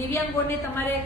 દિવ્યાંગોને તમારે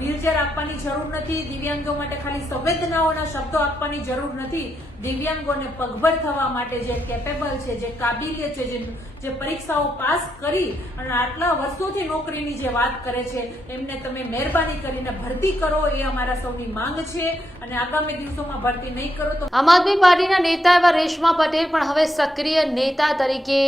વ્હીલચેર આપવાની જરૂર નથી, દિવ્યાંગો માટે ખાલી સંવેદનાઓના શબ્દો આપવાની જરૂર નથી. દિવ્યાંગોને પગભર થવા માટે જે કેપેબલ છે, જે કાબિલિયત છે, જે જે પરીક્ષાઓ પાસ કરી અને આટલા વર્ષોથી નોકરીની જે વાત કરે છે, એમને તમે મહેરબાની કરીને ભરતી કરો, એ અમારા સૌની માંગ છે. અને આગામી દિવસોમાં ભરતી નહીં કરો તો આમ આદમી પાર્ટીના નેતા એવા રેશમા પટેલ પણ હવે સક્રિય નેતા તરીકે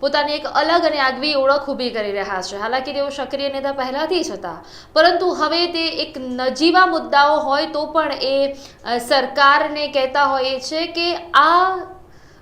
પોતાની એક અલગ અને આગવી ઓળખ ઊભી કરી રહ્યા છે. હાલાકી તેઓ સક્રિય નેતા પહેલાથી જ હતા. પરંતુ હવે તે એક નજીવા મુદ્દાઓ હોય તો પણ એ સરકારને કહેતા હોય છે કે આ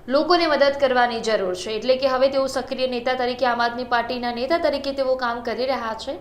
લોકોને મદદ કરવાની જરૂર છે. એટલે કે હવે તેઓ સક્રિય નેતા તરીકે આમ આદમી પાર્ટીના નેતા તરીકે તેઓ કામ કરી રહ્યા છે.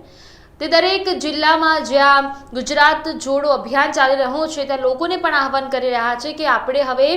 તે દરેક જિલ્લામાં જ્યાં ગુજરાત જોડો અભિયાન ચાલી રહ્યું છે, ત્યાં લોકોને પણ આહવાન કરી રહ્યા છે કે આપણે હવે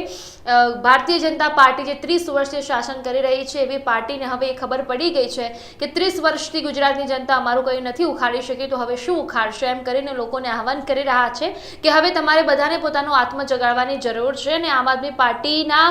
ભારતીય જનતા પાર્ટી જે ત્રીસ વર્ષથી શાસન કરી રહી છે, એવી પાર્ટીને હવે એ ખબર પડી ગઈ છે કે ત્રીસ વર્ષથી ગુજરાતની જનતા અમારું કંઈ નથી ઉખાડી શકી, તો હવે શું ઉખાડશે? એમ કરીને લોકોને આહવાન કરી રહ્યા છે કે હવે તમારે બધાને પોતાનો આત્મ જગાડવાની જરૂર છે અને આમ આદમી પાર્ટીના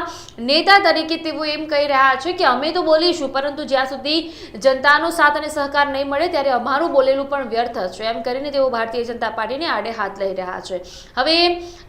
નેતા તરીકે તેઓ એમ કહી રહ્યા છે કે અમે તો બોલીશું, પરંતુ જ્યાં સુધી જનતાનો સાથ અને સહકાર નહીં મળે, ત્યારે અમારું બોલેલું પણ વ્યર્થ હશે. એમ કરીને તેઓ ભારતીય જનતા પાર્ટીને આડે હાથ લઈ રહ્યા છે. હવે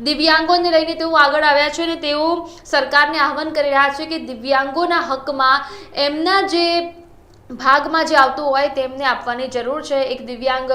દિવ્યાંગોને લઈને તેઓ આગળ આવ્યા છે અને તેઓ સરકારને આહવાન કરી રહ્યા છે કે દિવ્યાંગોના હકમાં એમના જે ભાગમાં જે આવતું હોય તેમને આપવાની જરૂર છે. એક દિવ્યાંગ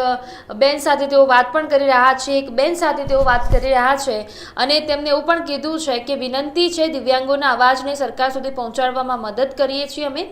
બેન સાથે તેઓ વાત પણ કરી રહ્યા છે. એક બેન સાથે તેઓ વાત કરી રહ્યા છે અને તેમને એવું પણ કીધું છે કે વિનંતી છે દિવ્યાંગોના અવાજને સરકાર સુધી પહોંચાડવામાં મદદ કરીએ છીએ અમે.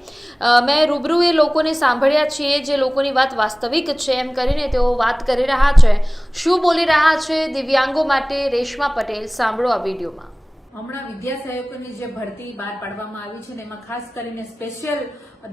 મેં રૂબરૂ એ લોકોને સાંભળ્યા છીએ જે લોકોની વાત વાસ્તવિક છે એમ કરીને તેઓ વાત કરી રહ્યા છે. શું બોલી રહ્યા છે દિવ્યાંગો માટે? રેશમા પટેલ, સાંભળો આ વિડીયોમાં. હમણાં વિદ્યા સહાયકોની જે ભરતી બહાર પાડવામાં આવી છે ને એમાં ખાસ કરીને સ્પેશિયલ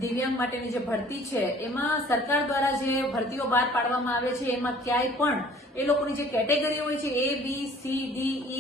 દિવ્યાંગ માટેની જે ભરતી છે, એમાં સરકાર દ્વારા જે ભરતીઓ બહાર પાડવામાં આવે છે, એમાં ક્યાંય પણ એ લોકોની જે કેટેગરી હોય છે એ બી સી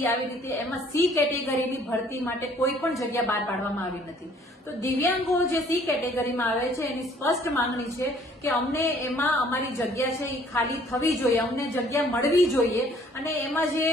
ડી આવી રીતે એમાં સી કેટેગરીની ભરતી માટે કોઈ પણ જગ્યા બહાર પાડવામાં આવી નથી. તો દિવ્યાંગો જે સી કેટેગરીમાં આવે છે, એની સ્પષ્ટ માંગણી છે કે અમને એમાં અમારી જગ્યા છે એ ખાલી થવી જોઈએ, અમને જગ્યા મળવી જોઈએ અને એમાં જે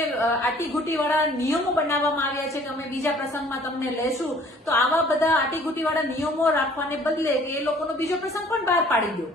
આટીઘૂટીવાળા નિયમો બનાવવામાં આવ્યા છે કે અમે બીજા પ્રસંગમાં તમને લેશું, તો આવા બધા આટીઘૂટીવાળા નિયમો રાખવાને બદલે એ લોકોનો બીજો પ્રસંગ પણ બહાર પાડી દો.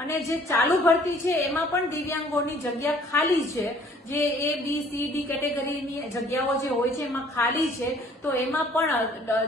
અને જે ચાલુ ભરતી છે, એમાં પણ દિવ્યાંગોની જગ્યા ખાલી છે. જે એ બી સી ડી કેટેગરીની જગ્યાઓ જે હોય છે, એમાં ખાલી છે. તો એમાં પણ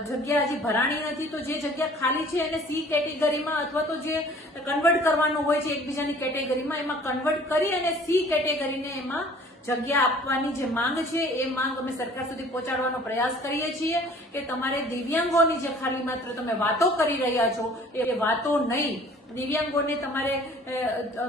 જગ્યા હજી ભરાણી નથી. તો જે જગ્યા ખાલી છે, એને સી કેટેગરીમાં અથવા તો જે કન્વર્ટ કરવાનું હોય છે, એકબીજાની કેટેગરીમાં, એમાં કન્વર્ટ કરી અને સી કેટેગરીને એમાં જગ્યા આપવાની જે માંગ છે, એ માંગ અમે સરકાર સુધી પહોંચાડવાનો પ્રયાસ કરીએ છીએ કે તમારે દિવ્યાંગોની જે ખાલી માત્ર તમે વાતો કરી રહ્યા છો, એ વાતો નહીં. દિવ્યાંગોને તમારે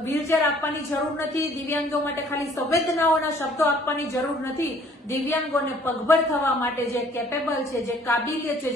વ્હીલચેર આપવાની જરૂર નથી, દિવ્યાંગો માટે ખાલી સંવેદનાઓના શબ્દો આપવાની જરૂર નથી. દિવ્યાંગોને પગભર થવા માટે જે કેપેબલ છે, જે કાબિલિયત છે,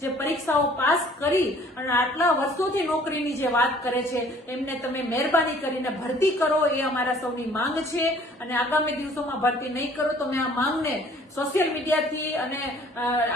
જે પરીક્ષાઓ પાસ કરી અને આટલા વર્ષોથી નોકરીની જે વાત કરે છે, એમને તમે મહેરબાની કરીને ભરતી કરો, એ અમારા સૌની માંગ છે. અને આગામી દિવસોમાં ભરતી નહીં કરો, તો અમે આ માંગને સોશિયલ મીડિયાથી અને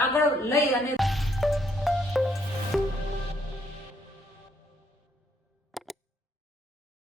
આગળ લઈ અને